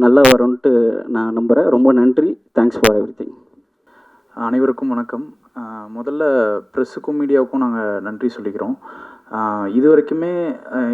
நல்லா வரும்ன்ட்டு நான் நம்புகிறேன் ரொம்ப நன்றி. தேங்க்ஸ் ஃபார் எவ்ரி அனைவருக்கும் வணக்கம். முதல்ல ப்ரெஸ்ஸுக்கும் மீடியாவுக்கும் நாங்கள் நன்றி சொல்லிக்கிறோம். இது வரைக்குமே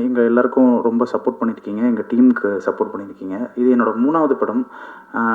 எங்கள் எல்லாருக்கும் ரொம்ப சப்போர்ட் பண்ணியிருக்கீங்க எங்கள் டீமுக்கு சப்போர்ட் பண்ணியிருக்கீங்க இது என்னோடய மூணாவது படம்.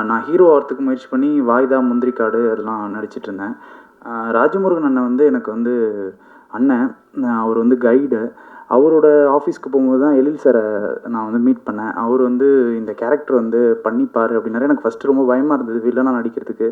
நான் ஹீரோ ஆகிறதுக்கு முயற்சி பண்ணி வாய்தா முந்திரி காடு அதெல்லாம் நடிச்சிட்டு இருந்தேன். ராஜமுருகன் அண்ணன் வந்து எனக்கு வந்து அண்ணன். அவர் வந்து கைடு அவரோட ஆஃபீஸ்க்கு போகும்போது தான் எழில் சாரை நான் வந்து மீட் பண்ணேன். அவர் வந்து இந்த கேரக்டர் வந்து பண்ணிப்பார் அப்படின்னாரு. எனக்கு ஃபஸ்ட்டு ரொம்ப பயமாக இருந்தது. வில்லனாக நடிக்கிறதுக்கு.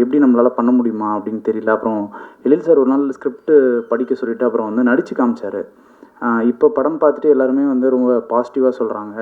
எப்படி நம்மளால் பண்ண முடியுமா அப்படின்னு தெரியல. அப்புறம் எழில் சார் ஒரு நாள் ஸ்கிரிப்ட் படிக்க சொல்லிட்டு அப்புறம் வந்து நடித்து காமிச்சார். இப்போ படம் பார்த்துட்டு எல்லாருமே வந்து ரொம்ப பாசிட்டிவாக சொல்கிறாங்க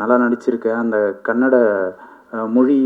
நல்லா நடிச்சிருக்க. அந்த கன்னட மொழி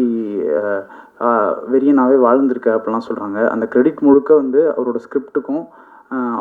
வெறியனாகவே வெறியனாவே வாழ்ந்திருக்க அப்படிலாம் சொல்கிறாங்க அந்த கிரெடிட் முழுக்க வந்து அவரோட ஸ்கிரிப்டுக்கும்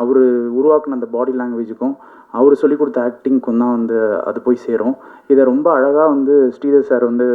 அவர் உருவாக்குன அந்த பாடி லாங்குவேஜுக்கும் அவர் சொல்லிக் கொடுத்த ஆக்டிங்க்கும் தான் வந்து அது போய் சேரும். இதை ரொம்ப அழகாக வந்து ஸ்ரீதர் சார் வந்து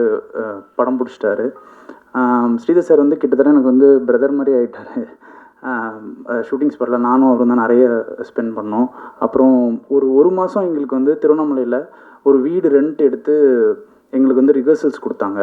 படம் பிடிச்சிட்டாரு. ஸ்ரீதர் சார் வந்து கிட்டத்தட்ட எனக்கு வந்து பிரதர் மாதிரி ஆகிட்டார் ஷூட்டிங் ஸ்பாட்டில் நானும் அவரும் தான் நிறைய ஸ்பெண்ட் பண்ணோம். அப்புறம் ஒரு ஒரு மாதம் எங்களுக்கு வந்து திருவண்ணாமலையில் ஒரு வீடு ரெண்ட் எடுத்து எங்களுக்கு வந்து ரிஹர்சல்ஸ் கொடுத்தாங்க.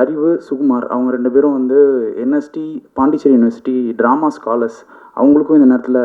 அறிவு சுகுமார் அவங்க ரெண்டு பேரும் வந்து NSD Pondicherry university drama scholars அவங்களுக்கும் இந்த நேரத்தில்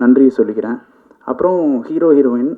நன்றியை சொல்லிக்கிறேன். அப்புறம் ஹீரோ ஹீரோயின்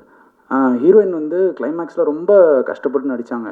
ஹீரோயின் வந்து கிளைமேக்ஸில் ரொம்ப கஷ்டப்பட்டு நடித்தாங்க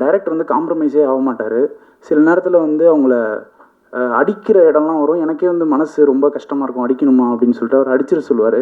டைரக்டர் வந்து காம்ப்ரமைஸே ஆக மாட்டார் சில நேரத்தில் வந்து அவங்கள அடிக்கிற இடம்லாம் வரும். எனக்கே வந்து மனசு ரொம்ப கஷ்டமாக இருக்கும். அடிக்கணுமா அப்படின்னு சொல்லிட்டு அவர் அடிச்சிட சொல்லுவார்.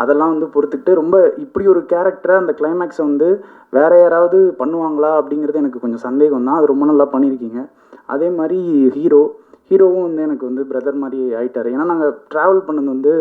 அதெல்லாம் வந்து பொறுத்துக்கிட்டு ரொம்ப இப்படி ஒரு கேரக்டரை அந்த கிளைமேக்ஸை வந்து வேற யாராவது பண்ணுவாங்களா அப்படிங்கிறது எனக்கு கொஞ்சம் சந்தேகம் தான். அது ரொம்ப நல்லா பண்ணியிருக்கீங்க. அதே மாதிரி ஹீரோ ஹீரோவும் வந்து எனக்கு வந்து பிரதர் மாதிரி ஆயிட்டார். ஏன்னா நாங்கள் ட்ராவல் பண்ணது வந்து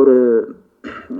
ஒரு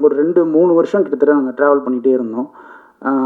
ஒரு ரெண்டு மூணு வருஷம் கிட்டத்தட்ட நாங்கள் ட்ராவல் பண்ணிகிட்டே இருந்தோம்.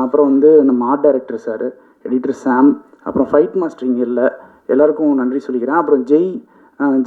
அப்புறம் வந்து நம்ம art director sir editor Sam அப்புறம் ஃபைட் மாஸ்டரிங் இல்லை. எல்லாருக்கும் நன்றி சொல்லிக்கிறேன். அப்புறம் ஜெய்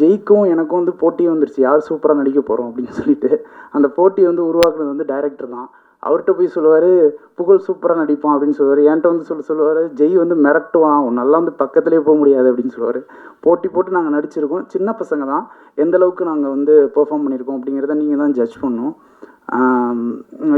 ஜெய்க்கும் எனக்கும் வந்து போட்டி வந்துருச்சு. யார் சூப்பராக நடிக்க போகிறோம் அப்படின்னு சொல்லிட்டு. அந்த போட்டியை வந்து உருவாக்குனது வந்து டைரக்டர் தான். அவர்கிட்ட போய் சொல்லுவார் புகழ் சூப்பராக நடிப்பான் அப்படின்னு சொல்லுவார். என்கிட்ட வந்து சொல்ல சொல்லுவார் ஜெய் வந்து மிரட்டுவான். அவன் நல்லா வந்து பக்கத்துலேயே போக முடியாது அப்படின்னு சொல்லுவார். போட்டி போட்டு நாங்கள் நடிச்சிருக்கோம். சின்ன பசங்க தான். எந்த அளவுக்கு நாங்கள் வந்து பெர்ஃபார்ம் பண்ணியிருக்கோம் அப்படிங்கிறத நீங்கள் தான் ஜட்ஜ் பண்ணோம்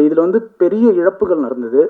இதில் வந்து பெரிய இழப்புகள் நடந்தது.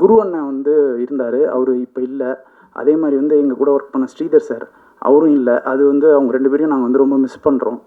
குரு அண்ணன் வந்து இருந்தார். அவர் இப்போ இல்லை. அதே மாதிரி வந்து எங்கள் கூட ஒர்க் பண்ண ஸ்ரீதர் சார் அவரும் இல்லை. அது வந்து அவங்க ரெண்டு பேரையும் நாங்கள் வந்து ரொம்ப மிஸ் பண்ணுறோம்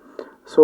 ஸோ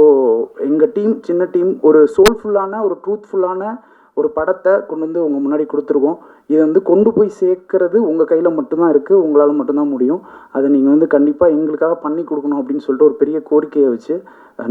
எங்கள் டீம் சின்ன டீம் ஒரு சோல்ஃபுல்லான ஒரு ட்ரூத்ஃபுல்லான ஒரு படத்தை கொண்டு வந்து உங்கள் முன்னாடி கொடுத்துருக்கோம். இதை வந்து கொண்டு போய் சேர்க்கறது உங்கள் கையில் மட்டும்தான் இருக்குது உங்களால் மட்டும்தான் முடியும். அதை நீங்கள் வந்து கண்டிப்பாக எங்களுக்காக பண்ணி கொடுக்கணும் அப்படின்னு சொல்லிட்டு ஒரு பெரிய கோரிக்கையை வச்சு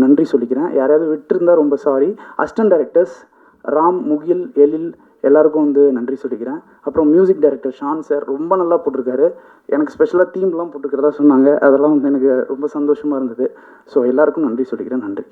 நன்றி சொல்லிக்கிறேன். யாரையாவது விட்டுருந்தா ரொம்ப sorry assistant directors Ram Mugil Ezhil எல்லாருக்கும் வந்து நன்றி சொல்லிக்கிறேன். அப்புறம் மியூசிக் டைரக்டர் ஷான் சார் ரொம்ப நல்லா போட்டிருக்காரு. எனக்கு ஸ்பெஷலாக தீம்லாம் போட்டுக்கிறதா சொன்னாங்க. அதெல்லாம் வந்து எனக்கு ரொம்ப சந்தோஷமாக இருந்தது. ஸோ எல்லாருக்கும் நன்றி சொல்லிக்கிறேன். நன்றி.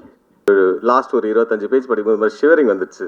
லாஸ்ட் ஒரு இருபத்தஞ்சு பேஜ் படிக்கும்போது மாதிரி ஷிவரிங் வந்துச்சு.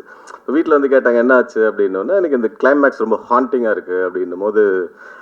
வீட்டில் வந்து கேட்டாங்க என்ன ஆச்சு? அப்படின்னோன்னா எனக்கு இந்த கிளைமேக்ஸ் ரொம்ப ஹாண்டிங்காக இருக்குது அப்படின்னும் போது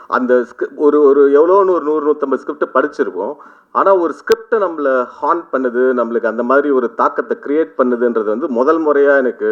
அந்த script- ஒரு ஒரு எவ்வளோன்னு ஒரு நூறு நூற்றம்பது ஸ்கிரிப்டை படிச்சிருப்போம். ஆனால் ஒரு ஸ்கிரிப்டை நம்மளை ஹாண்ட் பண்ணுது நம்மளுக்கு அந்த மாதிரி ஒரு தாக்கத்தை கிரியேட் பண்ணுதுன்றது வந்து முதல் முறையாக எனக்கு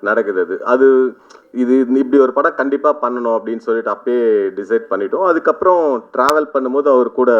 நடக்குது அது. அது இது இப்படி ஒரு படம் கண்டிப்பாக பண்ணணும் அப்படின்னு சொல்லிட்டு அப்பயே டிசைட் பண்ணிட்டோம். அதுக்கப்புறம் ட்ராவல் பண்ணும்போது அவர் கூட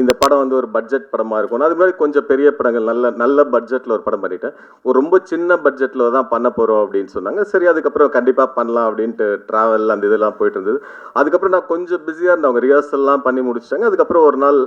இந்த படம் வந்து ஒரு பட்ஜெட் படமாக இருக்கும். அது மாதிரி கொஞ்சம் பெரிய படங்கள் நல்ல நல்ல பட்ஜெட்டில் ஒரு படம் பண்ணிட்டேன். ஒரு ரொம்ப சின்ன பட்ஜெட்டில் தான் பண்ண போகிறோம் அப்படின்னு சொன்னாங்க. சரி அதுக்கப்புறம் கண்டிப்பாக பண்ணலாம் அப்படின்ட்டு ட்ராவல் அந்த இதெல்லாம் போயிட்டு இருந்தது. அதுக்கப்புறம் நான் கொஞ்சம் பிஸியாக இருந்தவங்க ரிஹர்சல்லாம் பண்ணி முடிச்சிட்டாங்க. அதுக்கப்புறம் ஒரு நாள்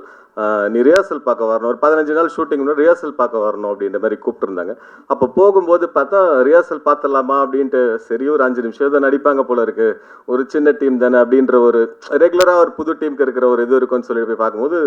நீ ரிஹர்சல் பார்க்க வரணும். ஒரு பதினஞ்சு நாள் ஷூட்டிங் ரிஹர்சல் பார்க்க வரணும் அப்படின்ற மாதிரி கூப்பிட்டுருந்தாங்க. அப்போ போகும்போது பார்த்தா ரிஹர்சல் பார்த்துடலாமா அப்படின்ட்டு சரி ஒரு அஞ்சு நிமிஷம் தான் நடிப்பாங்க போல இருக்கு. ஒரு சின்ன டீம் தானே அப்படின்ற ஒரு ரெகுலராக ஒரு புது டீமுக்கு இருக்கிற ஒரு இது இருக்கும்னு சொல்லி போய் பார்க்கும்போது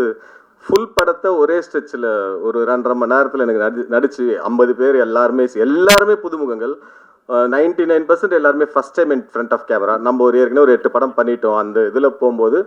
ஃபுல் படத்தை ஒரே ஸ்ட்ரெச்சில் ஒரு ரெண்டரை மணி நேரத்தில் எனக்கு நடி நடிச்சு ஐம்பது பேர் எல்லாருமே எல்லாருமே புதுமுகங்கள். நைன்டி நைன் பர்சன்ட் எல்லாருமே first time in front of camera நம்ம ஒரு ஏற்கனவே ஒரு எட்டு படம் பண்ணிட்டோம். அந்த இதில் போகும்போது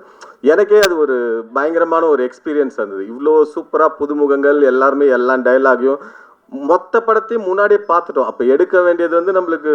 எனக்கே அது ஒரு பயங்கரமான ஒரு எக்ஸ்பீரியன்ஸ் இருந்தது. இவ்வளோ சூப்பராக புதுமுகங்கள் எல்லாருமே எல்லா டைலாகையும் மொத்த படத்தையும் முன்னாடியே பார்த்துட்டோம். அப்போ எடுக்க வேண்டியது வந்து நம்மளுக்கு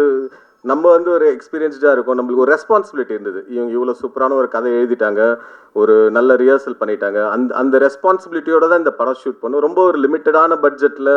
நம்ம வந்து ஒரு எக்ஸ்பீரியன்ஸ்டாக இருக்கும். நம்மளுக்கு ஒரு ரெஸ்பான்சிபிலிட்டி இருந்தது. இவங்க இவ்வளோ சூப்பரான ஒரு கதை எழுதிட்டாங்க. ஒரு நல்ல ரிஹர்சல் பண்ணிட்டாங்க. அந்த அந்த ரெஸ்பான்சிபிலிட்டியோட தான் இந்த படம் ஷூட் பண்ணும். ரொம்ப ஒரு லிமிட்டடான பட்ஜெட்டில்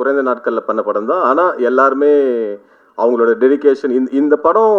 குறைந்த நாட்களில் பண்ண படம் தான். ஆனால் எல்லாருமே அவங்களோட டெடிகேஷன் இந்த இந்த படம்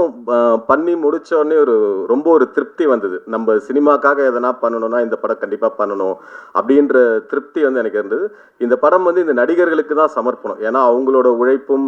பண்ணி முடித்தோடனே ஒரு ரொம்ப ஒரு திருப்தி வந்தது. நம்ம சினிமாக்காக எதனா பண்ணணும்னா இந்த படம் கண்டிப்பாக பண்ணணும் அப்படின்ற திருப்தி வந்து எனக்கு இருந்தது. இந்த படம் வந்து இந்த நடிகர்களுக்கு தான் சமர்ப்பணம். ஏன்னா அவங்களோட உழைப்பும்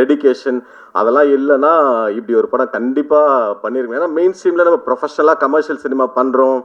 டெடிகேஷன் அதெல்லாம் இல்லைன்னா இப்படி ஒரு படம் கண்டிப்பாக பண்ணியிருக்கேன் ஏன்னா மெயின் ஸ்ட்ரீமில் நம்ம ப்ரொஃபஷனலாக கமர்ஷியல் சினிமா பண்ணுறோம்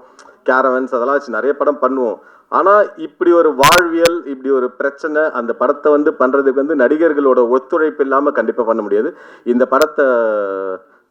கேரவன்ஸ் அதெல்லாம் வச்சு நிறைய படம் பண்ணுவோம். ஆனால் இப்படி ஒரு வாழ்வியல் இப்படி ஒரு பிரச்சனை அந்த படத்தை வந்து பண்ணுறதுக்கு வந்து நடிகர்களோட ஒத்துழைப்பு இல்லாமல் கண்டிப்பாக பண்ண முடியாது. இந்த படத்தை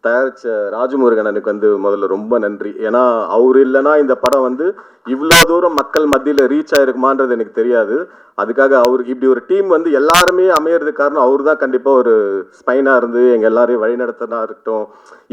தயாரித்த ராஜமுருகனனுக்கு வந்து முதல்ல ரொம்ப நன்றி. ஏன்னா அவர் இல்லைன்னா இந்த படம் வந்து இவ்வளோ தூரம் மக்கள் மத்தியில் ரீச் ஆகிருக்குமான்றது எனக்கு தெரியாது. அதுக்காக அவர் இப்படி ஒரு டீம் வந்து எல்லாருமே அமையறதுக்கு காரணம் அவர் தான் கண்டிப்பாக ஒரு ஸ்பைனாக இருந்து எங்கள் எல்லாரையும் வழிநடத்தினா இருக்கட்டும்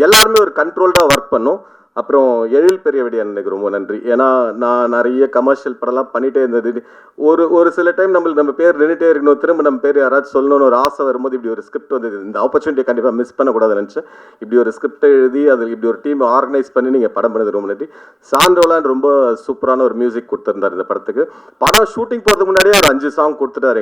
எல்லாருமே ஒரு கண்ட்ரோல்டாக ஒர்க் பண்ணும். அப்புறம் எழில் பெரியவடி அண்ணனுக்கு ரொம்ப நன்றி. ஏன்னா நான் நிறைய கமர்ஷியல் படம்லாம் பண்ணிட்டே இருந்தது. ஒரு ஒரு சில டைம் நம்மளுக்கு நம்ம பேர் நின்றுட்டே இருக்கணும். திரும்ப நம்ம பேர் யாராச்சும் சொல்லணும்னு ஒரு ஆசை வரும்போது இப்படி ஒரு ஸ்கிரிப்ட் வந்தது. இந்த ஆப்பர்ச்சுனிட்டியை கண்டிப்பாக மிஸ் பண்ணக்கூடாது நினச்சேன். இப்படி ஒரு ஸ்கிரிப்டை எழுதி அதில் இப்படி ஒரு டீம் ஆர்கனைஸ் பண்ணி நீங்கள் படம் பண்ணது ரொம்ப நன்றி. சாண்டோலான் ரொம்ப சூப்பரான ஒரு மியூசிக் கொடுத்துருந்தார் இந்த படத்துக்கு. படம் ஷூட்டிங் போகிறதுக்கு முன்னாடியே ஒரு அஞ்சு சாங் கொடுத்துட்டார்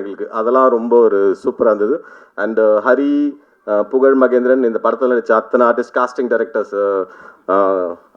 எங்களுக்கு. அதெல்லாம் ரொம்ப ஒரு சூப்பராக இருந்தது. அண்ட் uh, ஹரி uh, புகழ் மகேந்திரன் இந்த படத்தில் நடிச்ச அத்தனை artist casting directors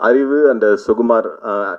Arivu and Sukumar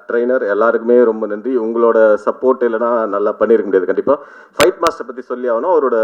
trainer எல்லாருக்குமே ரொம்ப நன்றி. உங்களோட சப்போர்ட் இல்லைன்னா நல்லா பண்ணியிருக்க முடியாது. கண்டிப்பாக ஃபைட் மாஸ்டர் பற்றி சொல்லி ஆகணும். அவரோட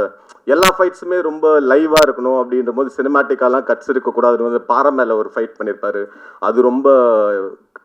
எல்லா ஃபைட்ஸுமே ரொம்ப லைவாக இருக்கணும் அப்படின்ற போது சினிமாட்டிக்காலாம் கட்ஸ் இருக்கக்கூடாதுன்னு வந்து பாறை மேலே ஒரு ஃபைட் பண்ணியிருப்பாரு அது ரொம்ப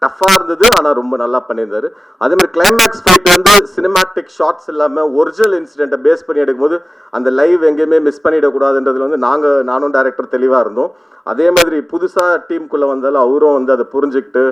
டஃப்பாக இருந்தது ஆனால் ரொம்ப நல்லா பண்ணியிருந்தார். அதே மாதிரி கிளைமேக்ஸ் ஃபைட் வந்து சினிமாட்டிக் ஷார்ட்ஸ் இல்லாமல் ஒரிஜினல் இன்சிடென்ட்டை பேஸ் பண்ணி எடுக்கும்போது அந்த லைவ் எங்கேயுமே மிஸ் பண்ணிடக்கூடாதுன்றதுல வந்து நாங்கள் நானும் டேரக்டர் தெளிவாக இருந்தோம். அதே மாதிரி புதுசாக டீமுக்குள்ளே வந்தாலும் அவரும் வந்து அதை புரிஞ்சுக்கிட்டு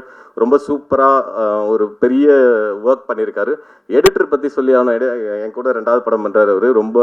ரொம்ப சூப்பராக ஒரு பெரிய ஒர்க் பண்ணியிருக்காரு. எடிட்டர் பற்றி சொல்லி அவனை என் கூட ரெண்டாவது படம் பண்ணுறாரு அவர். ரொம்ப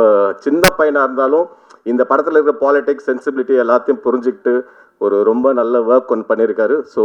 சின்ன பையனாக இருந்தாலும் இந்த படத்தில் இருக்கிற பாலிடிக்ஸ் சென்சிபிலிட்டி எல்லாத்தையும் புரிஞ்சுக்கிட்டு ஒரு ரொம்ப நல்ல ஒர்க் ஒன்று பண்ணியிருக்காரு. So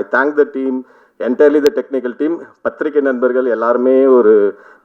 I thank the team entirely the technical team பத்திரிகை நண்பர்கள் எல்லாருமே ஒரு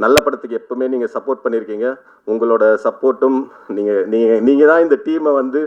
நல்ல படத்துக்கு எப்பவுமே நீங்கள் சப்போர்ட் பண்ணியிருக்கீங்க. உங்களோட சப்போர்ட்டும் நீங்கள் நீங்கள் நீங்கள் தான் இந்த டீமை வந்து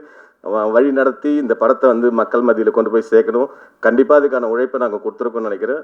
வழி நடத்தி இந்த படத்தை வந்து மக்கள் மத்தியில் கொண்டு போய் சேர்க்கணும். கண்டிப்பாக அதுக்கான உழைப்பை நாங்கள் கொடுத்துருக்கோம்னு நினைக்கிறேன்.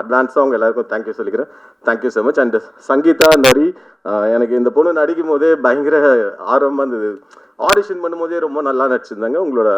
அட்வான்ஸாக அவங்க எல்லாருக்கும் தேங்க்யூ சொல்லிக்கிறேன். Thank you so much and Sangeetha Nari எனக்கு இந்த பொண்ணு நடிக்கும் போதே பயங்கர ஆர்வமாக இருந்தது ஆடிஷன் பண்ணும்போதே ரொம்ப நல்லா நடிச்சிருந்தாங்க. உங்களோட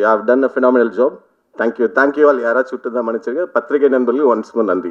you have done a phenomenal job thank you thank you all யாராச்சும் விட்டு தான் மன்னிச்சிருங்க. பத்திரிகை நண்பர்களுக்கு ஒன்ஸ் மோர் நன்றி.